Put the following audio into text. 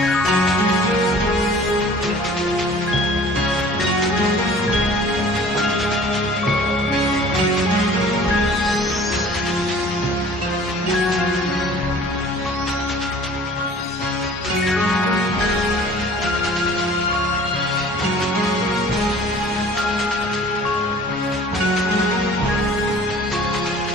Bye.